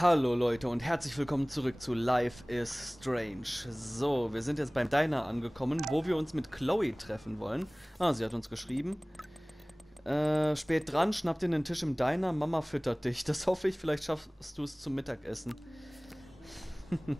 Hallo Leute und herzlich willkommen zurück zu Life is Strange. So, wir sind jetzt beim Diner angekommen, wo wir uns mit Chloe treffen wollen. Ah, sie hat uns geschrieben. Äh, spät dran, schnapp dir den Tisch im Diner, Mama füttert dich. Das hoffe ich, vielleicht schaffst du es zum Mittagessen.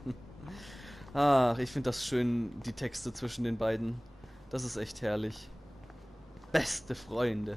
Ach, ich finde das schön, die Texte zwischen den beiden. Das ist echt herrlich. Beste Freunde.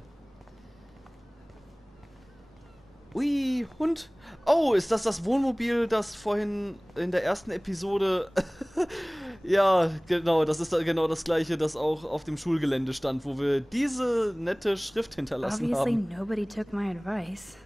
Ui, Hund. Oh, ist das das Wohnmobil, das vorhin in der ersten Episode... ja, genau, das ist genau das gleiche, das auch auf dem Schulgelände stand, wo wir diese nette Schrift hinterlassen Obviously haben. nobody took my advice.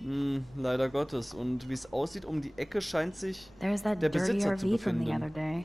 Hm, leider Gottes. Und wie es aussieht, um die Ecke scheint sich der dirty Besitzer zu RV other befinden.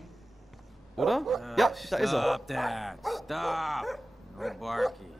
Oder? Ja, da ist er. Stop that! Stop! No barking.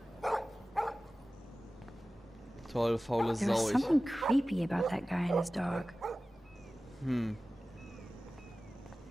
Toll, faule There Sau. something creepy about that guy and his dog.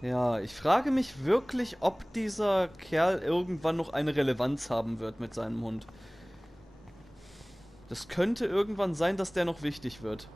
ja, ich frage mich wirklich, ob dieser Kerl irgendwann noch eine Relevanz haben wird mit seinem Hund. Das könnte irgendwann sein, dass der noch wichtig wird.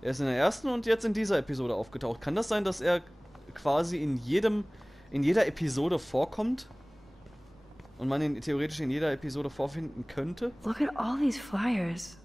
Er ist in der ersten und jetzt in dieser Episode aufgetaucht. Kann das sein, dass er quasi in jedem, in jeder Episode vorkommt? Und man ihn theoretisch in jeder Episode vorfinden könnte? Look at all these flyers.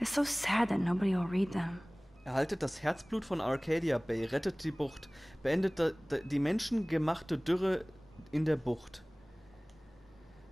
It's so sad that nobody will read them. Erhaltet das Herzblut von Arcadia Bay, rettet die Bucht, beendet die menschengemachte Dürre in der Bucht.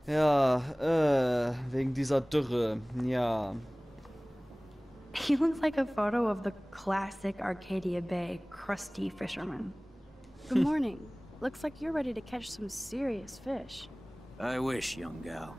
Ja, äh, wegen dieser Dürre, ja. He looks like a photo of the classic Arcadia Bay crusty fisherman. Good morning. Looks like you're ready to catch some serious fish. I wish, young gal.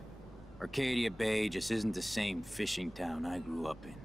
Arcadia Bay just isn't the same fishing town I grew up in.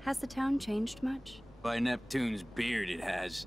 Has the town changed much? By Neptune's beard, it has.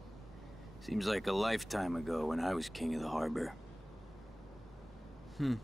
Seems like a lifetime ago when I was king of the harbor. Hm.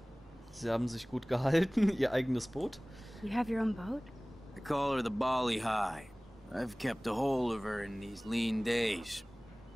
Sie haben sich gut gehalten, ihr eigenes Boot. You have your own boat? I call her the Bali High. I've kept a hold of her in these lean days.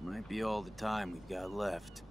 Might be all the time we've got left.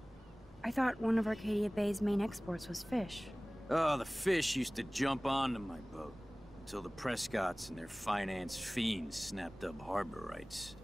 I thought one of Arcadia Bay's main exports was fish. Oh, the fish used to jump onto my boat. Until the Prescotts and their finance fiends snapped up harbor rights.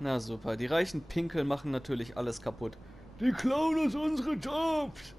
Na super, die reichen Pinkel machen natürlich alles kaputt. Die klauen uns unsere Jobs!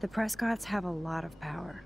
The Prescotts have a lot of power.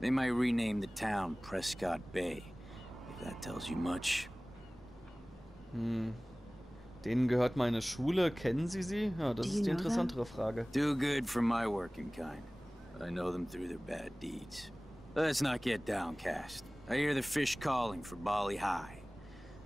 They might rename the town Prescott Bay, if that tells you much. Denen gehört meine Schule, kennen Sie sie? Ja, das ist die interessantere Frage. Do good for my working kind, but I know them through their bad deeds. Let's not get downcast. I hear the fish calling for Bali High.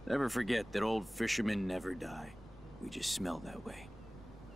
Never forget that old fishermen never die. We just smell that way.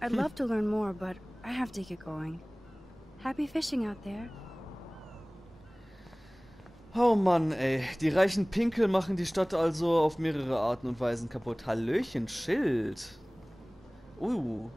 I'd love to learn more, but I have to get going. Happy fishing out there. Oh Mann, ey. Die reichen Pinkel machen die Stadt also auf mehrere Arten und Weisen kaputt. Hallöchen, Schild. Uh.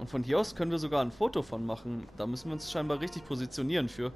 Und von hier aus können wir sogar ein Foto von machen. Da müssen wir uns scheinbar richtig positionieren für.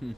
Hm.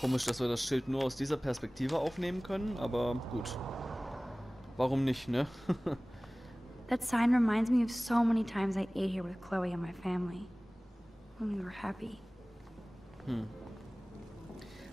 Komisch, dass wir das Schild nur aus dieser Perspektive aufnehmen können, aber gut. Warum nicht, ne? That sign reminds me of so many times I ate here with Chloe and my family. When we were happy.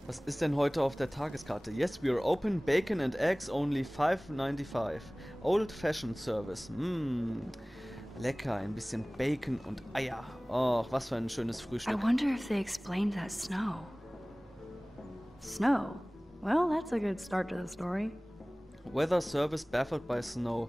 Was ist denn heute auf der Tageskarte? Yes, we are open. Bacon and eggs only 5,95. Old fashioned service. Mmm. Lecker, ein bisschen Bacon und Eier. Och, was für ein schönes I Frühstück. wonder if they explained that snow. Snow? Well, that's a good start to the story. Weather Service baffled by snow.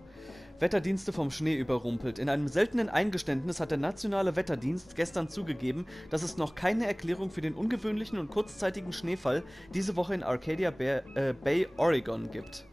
Wetterdienste vom Schnee überrumpelt. In einem seltenen Eingeständnis hat der nationale Wetterdienst gestern zugegeben, dass es noch keine Erklärung für den ungewöhnlichen und kurzzeitigen Schneefall diese Woche in Arcadia Bay, äh, Bay Oregon gibt.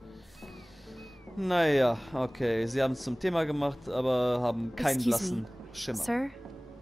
Naja, okay, sie haben es zum Thema gemacht, aber haben keinen blassen me. Schimmer. Sir?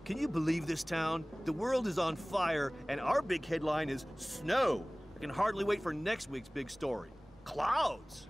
Can you believe this town? The world is on fire, and our big headline is snow. I can hardly wait for next week's big story. Clouds!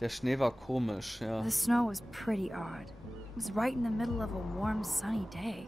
Der Schnee war komisch, ja. The snow was pretty odd. It was right in the middle of a warm, sunny day.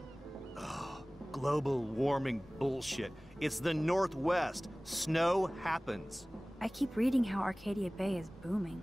Oh, Global warming bullshit. It's the Northwest. Snow happens. I keep reading how Arcadia Bay is booming.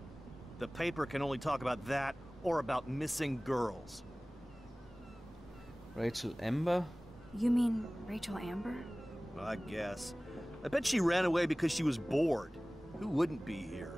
The paper can only talk about that or about missing girls. Rachel Amber? You mean Rachel Amber? I guess. I bet she ran away because she was bored. Who wouldn't be here?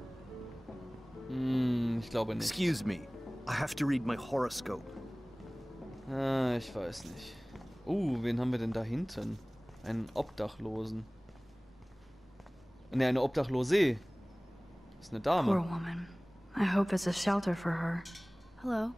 Hm, ich glaube nicht. Excuse me. I have to read my horoscope. Ah, ich weiß nicht. Uh, wen haben wir denn da hinten? Einen Obdachlosen. Ne, eine Obdachlose. Das ist eine Dame. Poor woman. I hope it's a shelter for her. Hello.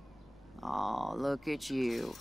Oh, look at you.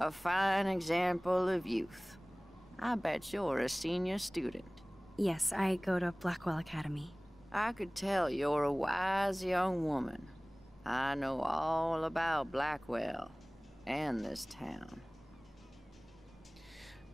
A fine example of youth. I bet you're a senior student. Yes, I go to Blackwell Academy. I could tell you're a wise young woman. I know all about Blackwell and this town.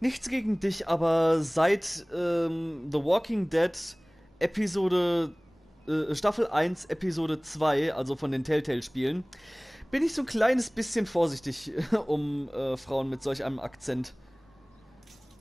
Nichts gegen dich, aber seit ähm, The Walking Dead Episode äh, Staffel 1 Episode 2, also von den Telltale-Spielen, bin ich so ein kleines bisschen vorsichtig um äh, Frauen mit solch einem Akzent.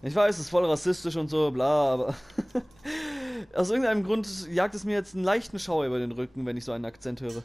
Ich weiß, es ist voll rassistisch und so, bla, aber aus irgendeinem Grund jagt es mir jetzt einen leichten Schauer über den Rücken, wenn ich so einen Akzent höre.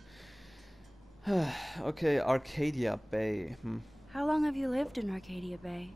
Okay, Arcadia Bay. Hm. How long have you lived in Arcadia Bay?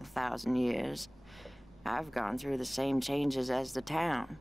A thousand years. I've gone through the same changes as the town.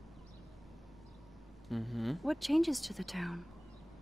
Mhm. What changes to the town?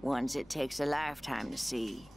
Ones it takes a lifetime to see.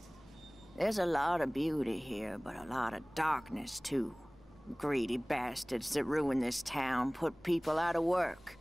There's a lot of beauty here, but a lot of darkness, too. Greedy bastards that ruin this town put people out of work,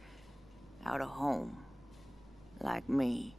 out of home. Like me.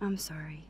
I'm sorry.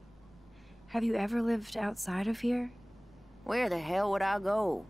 Have you ever lived outside of here? Where the hell would I go?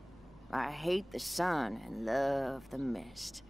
I hate the sun and love the mist.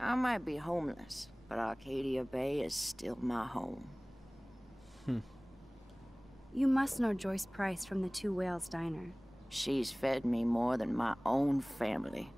I might be homeless, but Arcadia Bay is still my home. Hmm. You must know Joyce Price from the Two Whales Diner. She's fed me more than my own family.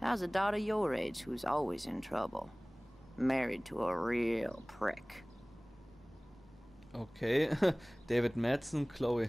How's a daughter your age who's always in trouble? Married to a real prick. Okay. David Madsen, Chloe.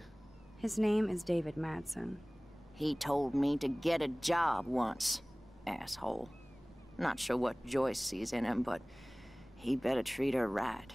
His name is David Madsen. He told me to get a job once. Asshole. Not sure what Joyce sees in him, but he better treat her right.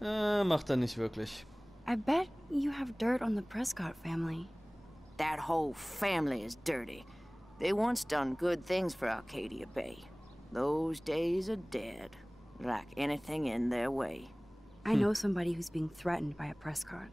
Äh, macht er nicht wirklich. I bet you have dirt on the Prescott family. That whole family is dirty. They once done good things for Arcadia Bay. Those days are dead. Like anything in their way. I know hmm. somebody who's being threatened by a Prescott.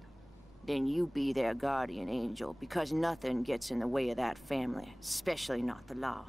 Then you be their guardian angel, because nothing gets in the way of that family, especially not the law.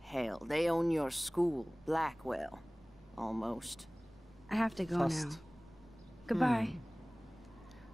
Hell, they own your school, Blackwell. Almost. I have to go now. Fast. Goodbye. Hmm.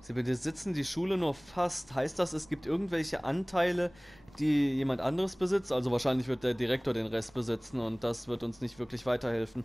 Sie besitzen die Schule nur fast. Heißt das, es gibt irgendwelche Anteile, die jemand anderes besitzt? Also wahrscheinlich wird der Direktor den Rest besitzen und das wird uns nicht wirklich weiterhelfen.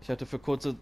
Ich hatte für kurze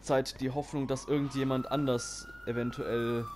Zeit die Hoffnung, dass irgendjemand anders eventuell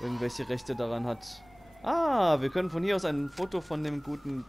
irgendwelche Rechte daran hat. Ah, wir können von hier aus ein Foto von dem guten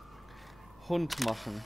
Hund machen.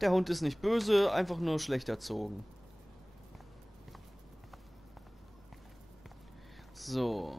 Der Hund ist nicht böse, einfach nur schlecht erzogen. So.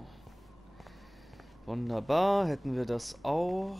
Wunderbar, hätten wir das auch.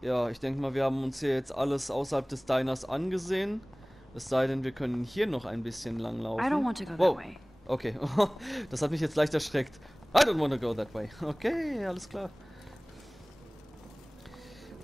Ja, ich denke mal, wir haben uns hier jetzt alles außerhalb des Diners angesehen. Es sei denn, wir können hier noch ein bisschen langlaufen. I don't want to go Wow. that way. Okay, das hat mich jetzt leicht erschreckt. I don't want to go that way. Okay, alles klar.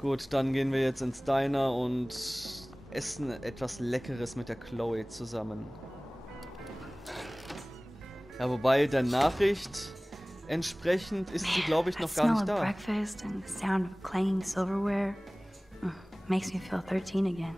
Gut, dann gehen wir jetzt ins Diner und essen etwas Leckeres mit der Chloe zusammen. Ja, wobei der Nachricht entsprechend ist sie, glaube ich, noch gar nicht da. breakfast and the sound of clanging silverware mm, makes me feel 13 again.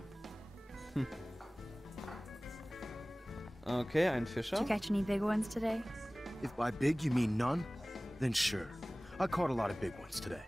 Okay, ein Did Fischer. you catch any big ones today? If by big you mean none, then sure. I caught a lot of big ones today.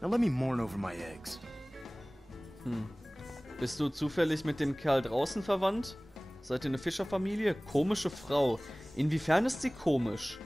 Now let me mourn over my eggs. Bist du zufällig mit dem Kerl draußen verwandt? Seid ihr eine Fischerfamilie? Komische Frau. Inwiefern ist sie komisch?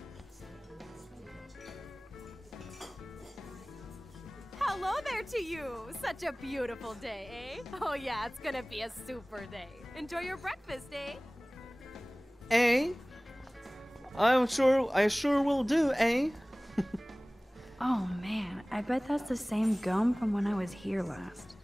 Hello there to you! Such a beautiful day, eh? Oh yeah, it's gonna be a super day. Enjoy your breakfast, eh? Eh? I'm sure, I sure will do, eh? Oh man, I bet that's the same gum from when I was here last.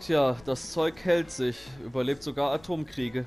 Tja, das Zeug hält sich, überlebt sogar Atomkriege.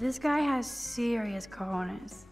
This guy has serious cojones.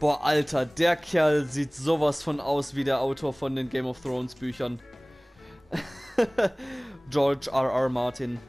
Boah, Alter, der Kerl sieht sowas von aus wie der Autor von den Game of Thrones Büchern. George R. R. Martin.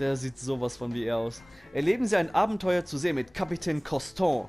Der sieht sowas von wie er aus. Erleben Sie ein Abenteuer zu See mit Kapitän Coston.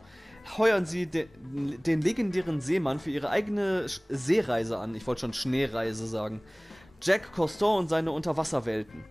Heuern Sie de den legendären Seemann für Ihre eigene Sch Seereise an. Ich wollte schon Schneereise sagen. Jack Coston und seine Unterwasserwelten.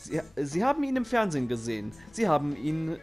Sie, Sie haben ihn im Fernsehen gesehen. Sie haben ihn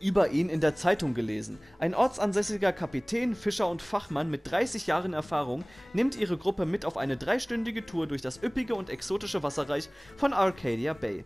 über ihn in der Zeitung gelesen. Ein ortsansässiger Kapitän, Fischer und Fachmann mit 30 Jahren Erfahrung nimmt ihre Gruppe mit auf eine dreistündige Tour durch das üppige und exotische Wasserreich von Arcadia Bay.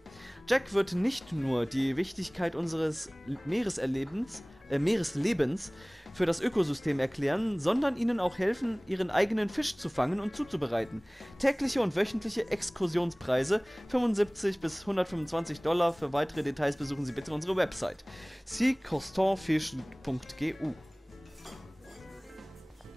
Jack wird nicht nur die Wichtigkeit unseres Meereserlebens, äh, Meereslebens für das Ökosystem erklären, sondern ihnen auch helfen, ihren eigenen Fisch zu fangen und zuzubereiten. Tägliche und wöchentliche Exkursionspreise 75 bis 125 Dollar. Für weitere Details besuchen Sie bitte unsere Website seacostonfish.gu.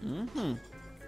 Mhm.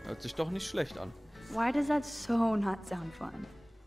Hört sich doch nicht schlecht an. Why does that so not sound fun?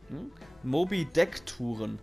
Hm? Moby Deck Touren.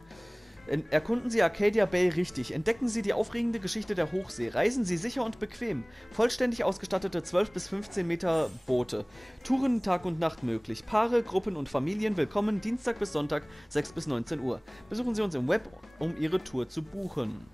En- Erkunden Sie Arcadia Bay richtig. Entdecken Sie die aufregende Geschichte der Hochsee. Reisen Sie sicher und bequem. Vollständig ausgestattete 12 bis 15 Meter Boote. Touren Tag und Nacht möglich. Paare, Gruppen und Familien willkommen Dienstag bis Sonntag 6 bis 19 Uhr. Besuchen Sie uns im Web, um Ihre Tour zu buchen.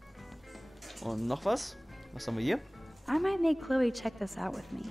Und noch was? Was haben wir hier? I might make Chloe check this out with me.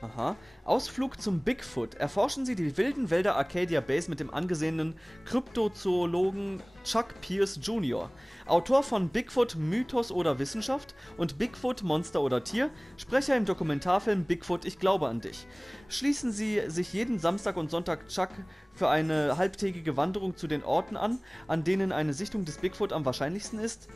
Aha. Ausflug zum Bigfoot. Erforschen Sie die wilden Wälder Arcadia Base mit dem angesehenen Kryptozoologen Chuck Pierce Jr., Autor von Bigfoot Mythos oder Wissenschaft und Bigfoot Monster oder Tier, Sprecher im Dokumentarfilm Bigfoot Ich glaube an dich. Schließen Sie sich jeden Samstag und Sonntag Chuck für eine halbtägige Wanderung zu den Orten an, an denen eine Sichtung des Bigfoot am wahrscheinlichsten ist.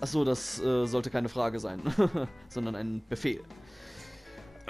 Achso, das äh, sollte keine Frage sein, sondern ein Befehl.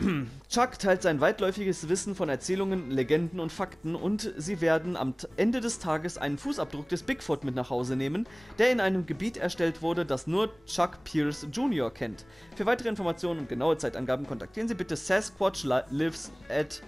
Chuck teilt sein weitläufiges Wissen von Erzählungen, Legenden und Fakten und sie werden am Ende des Tages einen Fußabdruck des Bigfoot mit nach Hause nehmen, der in einem Gebiet erstellt wurde, das nur Chuck Pierce Jr. kennt. Für weitere Informationen und genaue Zeitangaben kontaktieren Sie bitte Sasquatch li- lives at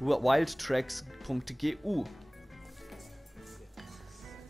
wildtracks.gu.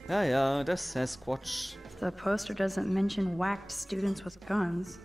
Ja, ja, der Sasquatch. The poster doesn't mention whacked students with guns.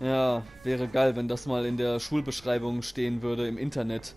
Ja, wäre geil, wenn das mal in der Schulbeschreibung stehen würde im Internet.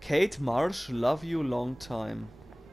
Kate Marsh, love you long time.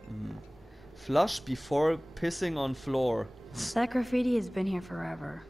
Hm. Flush before pissing on floor. That graffiti has been here forever.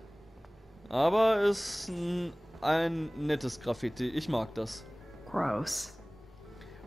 Aber ist ein, ein nettes Graffiti. Ich mag das. Gross.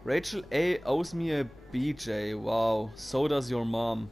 Rachel A. owes me a BJ. Wow. So does your mom.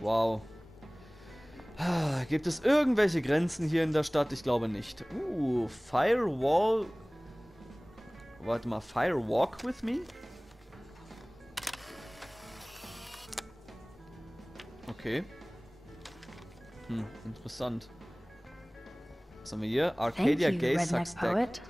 Wow. Ah, Gibt es irgendwelche Grenzen hier in der Stadt? Ich glaube nicht. Uh, Firewall. Warte mal, Firewalk with me? Okay. Hm, interessant. Was haben wir hier? Arcadia Gay Sucks Deck.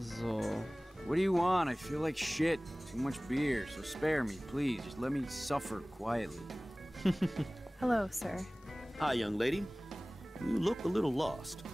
So. What do you want? I feel like shit. Too much beer, so spare me, please. Just let me suffer quietly. Hello, sir. Hi, young lady. You look a little lost.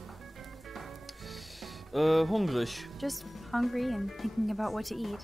Uh, hungrig. Just hungry and thinking about what to eat.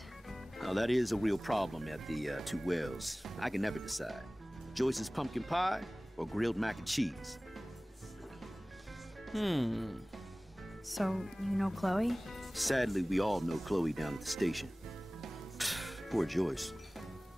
Now, that is a real problem at the uh, Two Wells. I can never decide. Joyce's pumpkin pie or grilled mac and cheese. Hmm. So, you know Chloe? Sadly, we all know Chloe down at the station. Poor Joyce.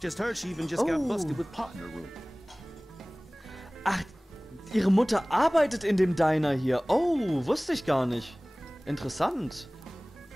Just heard she even just got Oh. busted with pot in her room. Ach, ihre Mutter arbeitet in dem Diner hier. Oh, wusste ich gar nicht. Interessant.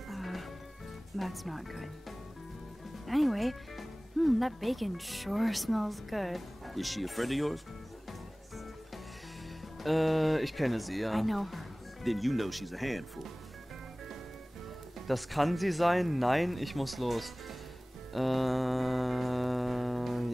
Uh, that's not good. Anyway, hmm, that bacon sure smells good. Is she a friend of yours? Äh, ich kenne sie, ja. I know her. Then you know she's a handful. Das kann sie sein. Nein, ich muss los. Äh,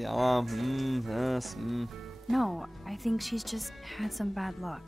ja, hm, das, hm. No, I think she's just had some bad luck.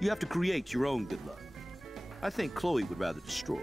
You have to create your own good luck. I think Chloe would rather destroy.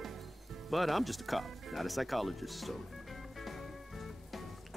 But I'm just a cop, not a psychologist, so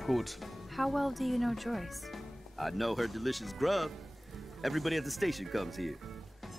Gut. How well do you know Joyce? I know her delicious grub. Everybody at the station comes here.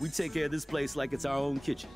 We take care of this place like it's our own kitchen.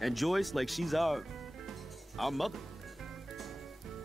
And Joyce like she's our our mother.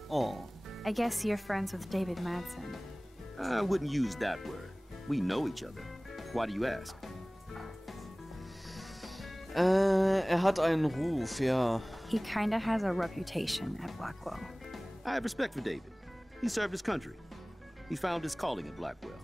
Oh. I guess you're friends with David Madsen. I wouldn't use that word. We know each other. Why do you ask? Äh, er hat einen Ruf, ja. He kinda has a reputation at Blackwell. I have respect for David. He served his country. He found his calling at Blackwell.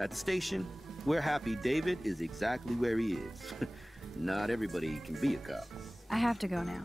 At the station, we're happy David is exactly where he is. Not everybody can be a cop. I have to go now.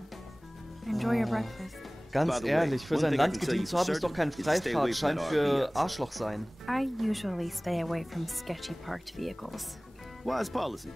Enjoy your breakfast. Ganz ehrlich, für sein Land gedient zu haben, ist doch kein Freifahrtschein für. Arschloch sein. I usually stay away from sketchy parked vehicles. Wise policy.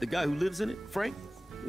The guy who lives in it, Frank,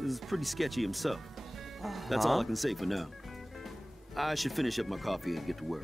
is pretty sketchy himself. That's all I can say for now. I should finish up my coffee and get to work.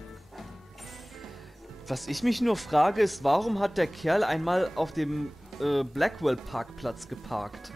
Was ich mich nur frage, ist, warum hat der Kerl einmal auf dem äh, Blackwell-Parkplatz geparkt?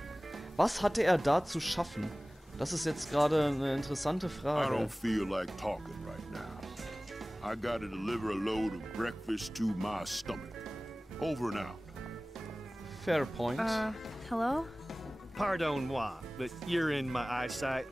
Was hatte er da zu schaffen? Das ist jetzt gerade eine interessante I Frage. don't feel like talking right now. I gotta deliver a load of breakfast to my stomach. Over and out. Fair point. Uh, hello? Pardon moi, but you're in my eyesight.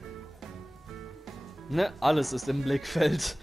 Ne, alles ist im Blickfeld.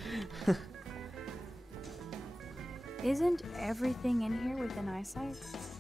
Isn't everything in here within eyesight?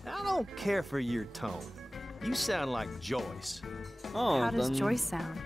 I don't care for your tone. You sound like Joyce. Oh, How does Joyce sound?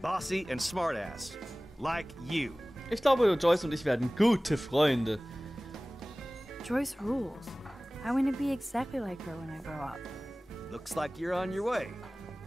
Bossy and smartass. Like you. Ich glaube, Joyce und ich werden gute Freunde. Joyce rules. I want to be exactly like her when I grow up. Looks like you're on your way.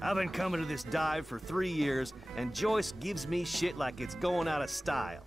I've been coming to this dive for three years, and Joyce gives me shit like it's going out of style.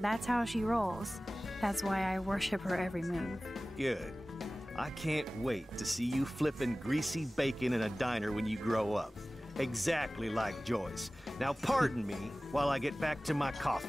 That's how she rolls. That's why I worship her every move. Good. I can't wait to see you flipping greasy bacon in a diner when you grow up. Exactly like Joyce. Now pardon me while I get back to my coffee.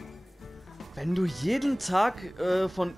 Wenn du jeden Tag äh, von.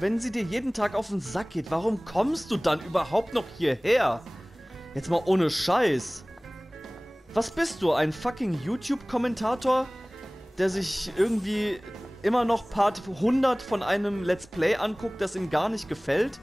Wenn sie dir jeden Tag auf den Sack geht, warum kommst du dann überhaupt noch hierher? Jetzt mal ohne Scheiß. Was bist du, ein fucking YouTube-Kommentator, der sich irgendwie immer noch Part 100 von einem Let's Play anguckt, das ihm gar nicht gefällt?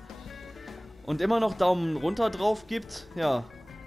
Und immer noch Daumen runter drauf gibt? Ja,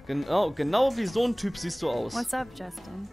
genau, genau wie so ein Typ siehst du aus. What's up, Justin?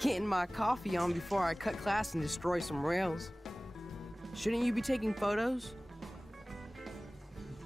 Getting my coffee on before I cut class and destroy some rails. Shouldn't you be taking photos?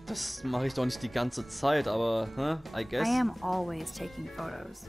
Das mache ich doch nicht die ganze Zeit, aber, hä, I guess. I am always taking photos.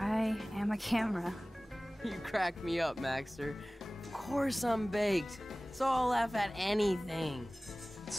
I am a camera. You crack me up, Maxter. Of course I'm baked, so I'll laugh at anything.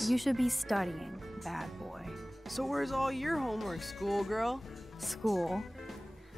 You should be studying, bad boy. So where's all your homework, schoolgirl? School.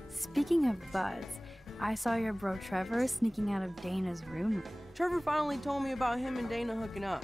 Speaking of buds, I saw your bro Trevor sneaking out of Dana's room. Trevor finally told me about him and Dana hooking up.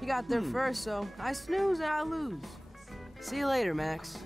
He got there hmm. first, so I snooze and I lose. See you later, Max.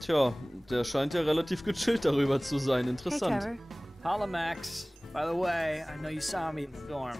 Tja, der scheint ja relativ gechillt darüber zu sein. Hey, Interessant. Trevor. Holla, Max. By the way, I know you saw me in the dorm.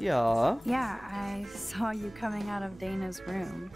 Ja, Yeah, I saw you coming out of Dana's room.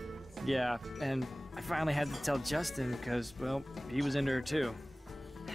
Yeah, and I finally had to tell Justin because, well, he was into her too.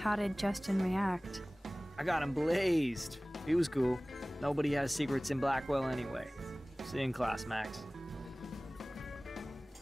How did Justin react? I got him blazed. He was cool. Nobody has secrets in Blackwell anyway. See you in class, Max.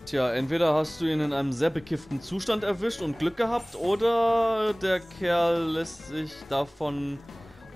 tja, entweder hast du ihn in einem sehr bekifften Zustand erwischt und Glück gehabt, oder der Kerl lässt sich davon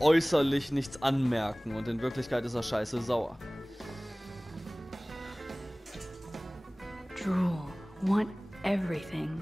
äußerlich nichts anmerken und in Wirklichkeit ist er scheiße sauer. Drool. Want everything.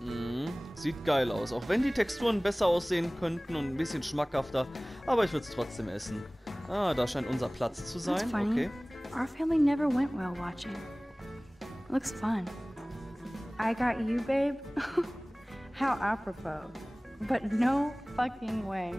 Mhm. Sieht geil aus, auch wenn die Texturen besser aussehen könnten und ein bisschen schmackhafter, aber ich würde es trotzdem essen. Ah, da scheint unser Platz zu sein. Okay. Our family never went whale watching. Looks fun. I got you, babe? How apropos. But no fucking way.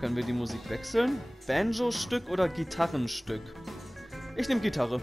Können wir die Musik wechseln? Banjo-Stück oder Gitarrenstück? Ich nehme Gitarre.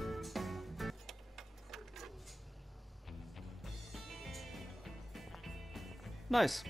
Nice.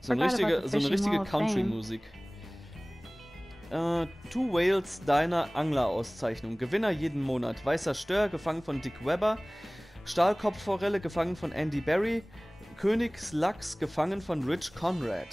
So eine richtige, so eine richtige. Country-Musik. Äh, Two Whales Diner Angler-Auszeichnung. Gewinner jeden Monat. Weißer Stör, gefangen von Dick Webber. Stahlkopfforelle, gefangen von Andy Barry. Königslachs, gefangen von Rich Conrad.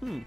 Hm.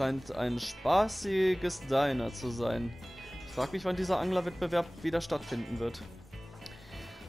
Scheint ein spaßiges Diner zu sein. Ich frag mich, wann dieser Anglerwettbewerb wieder stattfinden wird.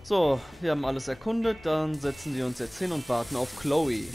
So, wir haben alles erkundet, dann setzen wir uns jetzt hin und warten auf Chloe.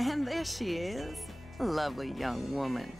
And there she is. Lovely young woman.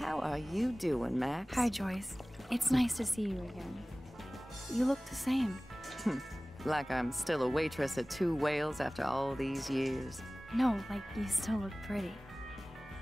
How are you doing, Max? Hi, Joyce. It's nice to see you again. You look the same. Hmm. like I'm still a waitress at Two Whales after all these years. No, like you still look pretty.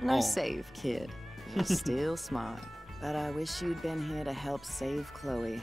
Nice Oh. save, kid. You're still smart. But I wish you'd been here to help save Chloe.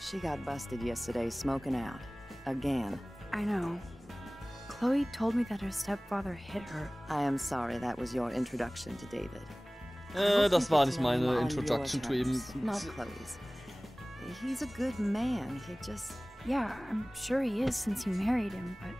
She got busted yesterday smoking out. Again. I know. Chloe told me that her stepfather hit her. I am sorry that was your introduction to David. Äh, das war nicht meine Introduction to him. Not Chloe's. He's a good man. He just. Yeah, I'm sure he is since you married him, but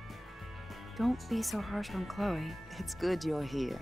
don't be so harsh on Chloe. It's good you're here.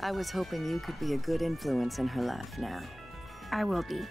I was hoping you could be a good influence in her life now. I will be.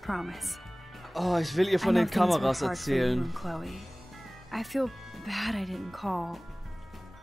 Promise. Oh, ich will ihr I von know den things were Kameras hard for you erzählen. and Chloe. I feel bad I didn't call.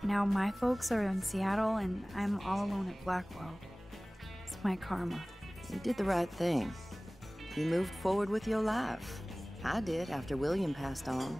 Now my folks are in Seattle and I'm all alone at Blackwell. It's my karma. You did the right thing. You moved forward with your life. I did after William passed on.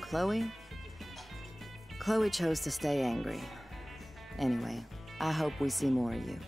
Chloe? Chloe chose to stay angry. Anyway, I hope we see more of you.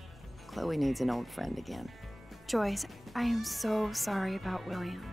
Chloe needs an old friend again. Joyce, I am so sorry about William.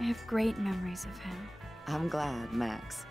I have great memories of him. I'm glad, Max.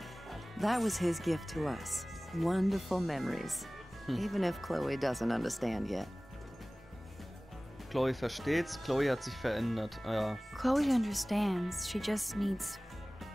That was his gift to us. Wonderful memories. Hmm. Even if Chloe doesn't understand yet. Chloe versteht's, Chloe hat sich verändert. Ah, ja. Chloe understands. She just needs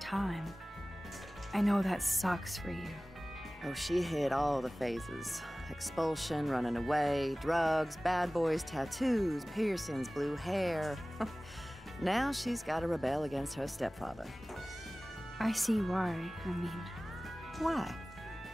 time. I know that sucks for you. Oh, she hit all the phases expulsion, running away, drugs, bad boys, tattoos, piercings, blue hair. now she's got to rebel against her stepfather. I see why. I mean, Why?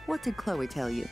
What did Chloe tell you?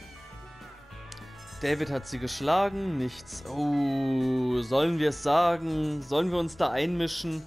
David hat sie geschlagen, nichts. Oh, sollen wir es sagen? Sollen wir uns da einmischen?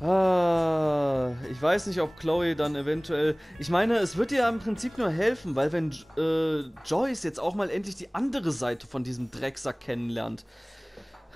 Ah, ich weiß nicht, ob Chloe dann eventuell. Ich meine, es wird ihr im Prinzip nur helfen, weil wenn äh, Joyce jetzt auch mal endlich die andere Seite von diesem Drecksack kennenlernt,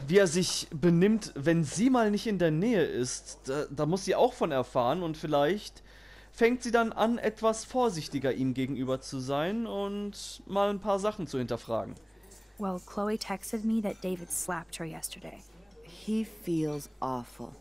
wie er sich benimmt, wenn sie mal nicht in der Nähe ist, da, da muss sie auch von erfahren und vielleicht fängt sie dann an, etwas vorsichtiger ihm gegenüber zu sein und mal ein paar Sachen zu hinterfragen. well, Chloe texted me that David slapped her yesterday. He feels awful,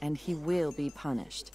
and he will be punished.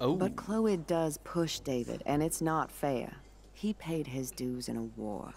Oh. But Chloe does push David, and it's not fair. He paid his dues in a war.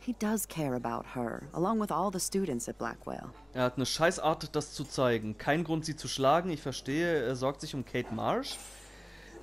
He does care about her, along with all the students at Blackwell. Er hat eine Scheißart, das zu zeigen. Kein Grund, sie zu schlagen. Ich verstehe, er sorgt sich um Kate Marsh.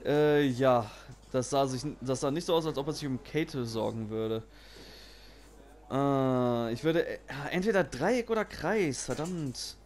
Äh, ja, das sah, sich, das sah nicht so aus, als ob er sich um Kate sorgen würde. Äh, ich würde äh, entweder Dreieck oder Kreis, verdammt.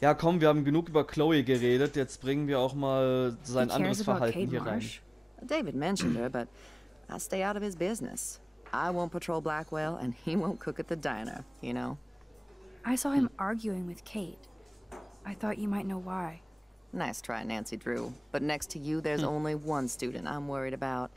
Ja, komm, wir haben genug über Chloe geredet. Jetzt bringen wir auch mal sein anderes Verhalten hier rein. David mentioned her, but I stay out of his business. I won't patrol Blackwell, and he won't cook at the diner, you know? I saw him arguing with Kate. I thought you might know why. Nice try, Nancy Drew. But next to you, there's hmm. only one student I'm worried about,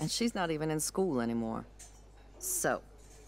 and she's not even in school anymore. So,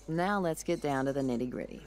now let's get down to the nitty gritty.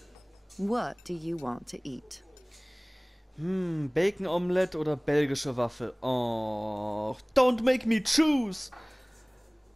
What do you want to eat? Hm, Bacon Omelette oder belgische Waffel? Oh, don't make me choose!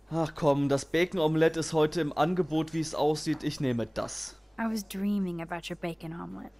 Ach komm, das Bacon Omelette ist heute im Angebot, wie es aussieht. Ich nehme das. I was dreaming about your bacon omelet.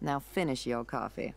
Now finish your coffee.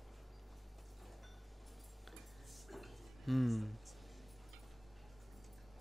Hm.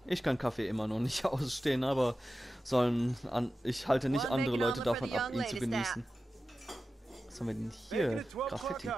Ich kann Kaffee immer noch nicht ausstehen, aber sollen an, ich halte nicht andere Leute davon ab, ihn zu genießen. Was haben wir denn hier? Graffiti.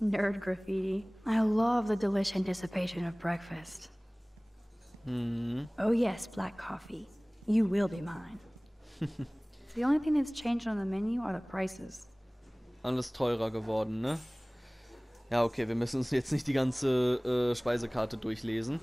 Nerd graffiti. I love the delish anticipation of breakfast. Hm. Oh, yes, black coffee. You will be mine. the only thing that's changed on the menu are the prices. Alles teurer geworden, ne? Ja, okay, wir müssen uns jetzt nicht die ganze äh, Speisekarte durchlesen.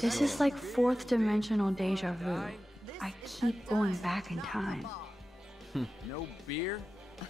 This is like fourth dimensional deja vu. I keep going back in time. No beer?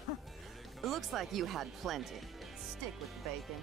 Looks like you had plenty. Stick with bacon.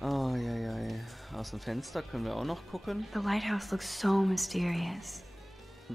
Oh, ja, ja, ja. Aus dem Fenster können wir auch noch gucken. The lighthouse looks so mysterious.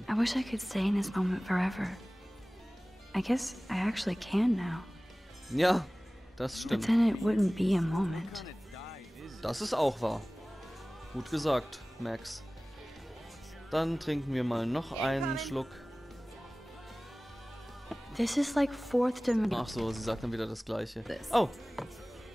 I wish I could stay in this moment forever. I guess I actually can now. Ja, das But stimmt. then it wouldn't be a moment. Das ist auch wahr. Gut gesagt, Max. Dann trinken wir mal noch einen Schluck. This is like fourth dimension. Ach so, sie sagt dann wieder das gleiche. Oh.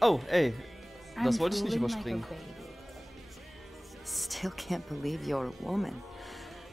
Oh, ey. Das wollte ich nicht überspringen. Still can't believe you're a woman.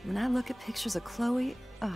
When I look at pictures of Chloe, oh,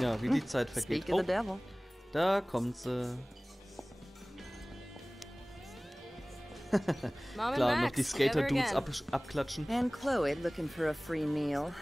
ja, wie die Zeit vergeht. Oh, da kommt sie. Klar, noch die Skater-Dudes ab abklatschen. And Chloe looking for a free meal.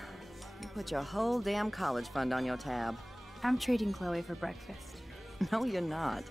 You put your whole damn college fund on your tab. I'm treating Chloe for breakfast. No, you're not.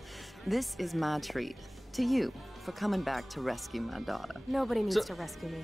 This is my treat. To you, for coming back to rescue my daughter. Nobody needs So- to rescue me.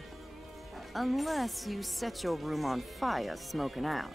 Unless you set your room on fire smoking out.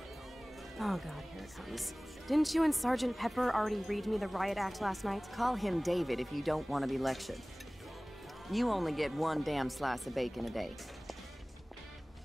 Oh god, here it comes. Didn't you and Sergeant Pepper already read me the riot act last night? Call him David if you don't want to be lectured. You only get one damn slice of bacon a day.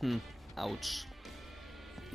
Hmm. ouch.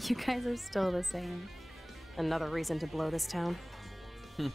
You guys are still the same. Another reason to blow this town. Hm.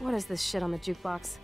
What is this shit on the jukebox?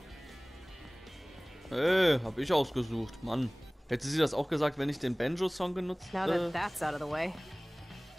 Hey, hab ich ausgesucht, Mann. Hätte sie das auch gesagt, wenn ich den Banjo-Song genutzt Now that that's out of the way,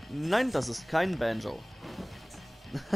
Nein, das ist kein Banjo.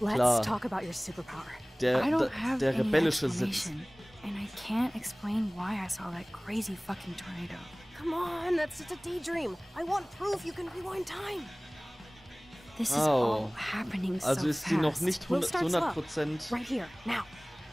let's Klar. talk about your superpower. Der, der, der rebellische Sitz. and I can't explain why I saw that crazy fucking tornado. Come on, that's just a daydream. I want proof you can rewind time. This is Oh. all happening Also so ist sie noch fast. nicht We'll 100, zu start slow. 100 Prozent. Right here, now.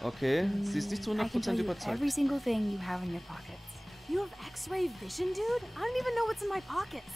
Okay, sie ist nicht zu I 100 can tell Prozent you überzeugt. every single thing you have in your pockets. You have X-ray vision, dude? I don't even know what's in my pockets.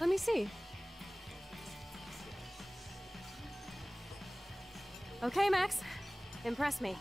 Let me see. Okay, Max. Impress me.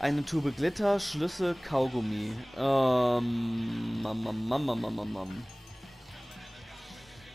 Eine Tube Glitter, Schlüssel, Kaugummi. Ähm. Mam, mam, mam, mam, mam, mam, mam.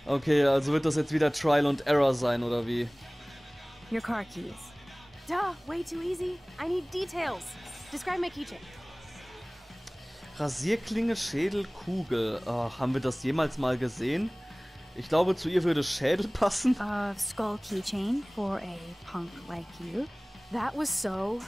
Okay, also wird das jetzt wieder Trial and Error sein, oder wie? Your car keys. Duh, way too easy. I need details. Describe my keychain. Rasierklinge, Schädel, Kugel. Ach, haben wir das jemals mal gesehen? Ich glaube, zu ihr würde Schädel passen. A skull keychain for a punk like you. That was so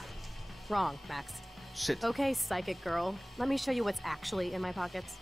wrong, Max. Shit. Okay, psychic girl. Let me show you what's actually in my pockets.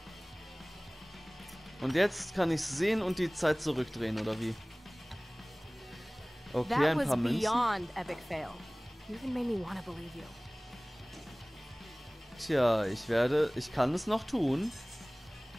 Und jetzt kann ich sehen und die Zeit zurückdrehen, oder wie? Okay, that ein was paar Münzen. beyond epic fail. You even made me want to believe you. Tja, ich werde, ich kann es noch tun.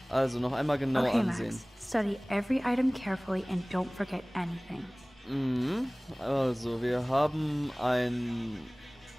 Also noch einmal genau okay, ansehen. Max. Study every item carefully and don't forget anything. Mhm. Also, wir haben ein,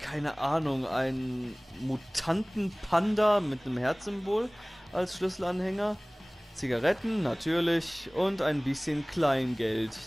keine Ahnung, ein Mutanten-Panda mit einem Herzsymbol als Schlüsselanhänger. Zigaretten, natürlich. Und ein bisschen Kleingeld.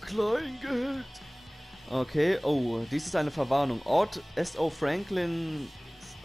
Kleingeld! Okay, oh, dies ist eine Verwarnung. Ort S.O. Franklin,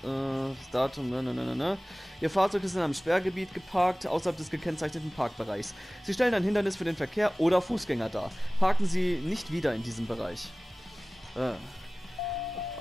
äh, Datum, ne, ne, ne, ne, ne. Ihr Fahrzeug ist in einem Sperrgebiet geparkt, außerhalb des gekennzeichneten Parkbereichs. Sie stellen ein Hindernis für den Verkehr oder Fußgänger dar. Parken Sie nicht wieder in diesem Bereich. Äh,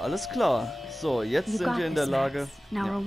alles klar. So, jetzt sind wir in der Lage. Ja.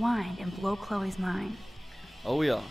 Oh ja.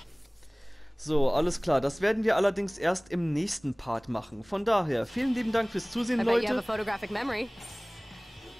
So, alles klar. Das werden wir allerdings erst im nächsten Part machen. Von daher, vielen lieben Dank fürs Zusehen, I bet you have a Leute. photographic memory.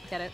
Get it?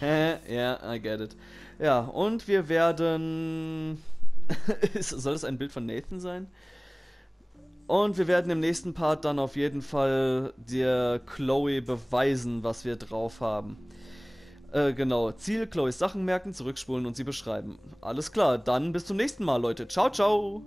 Hä? Ja, I get it. Ja, und wir werden... Soll das ein Bild von Nathan sein? Und wir werden im nächsten Part dann auf jeden Fall der Chloe beweisen, was wir drauf haben. Äh, genau. Ziel, Chloes Sachen merken, zurückspulen und sie beschreiben. Alles klar, dann bis zum nächsten Mal, Leute. Ciao, ciao!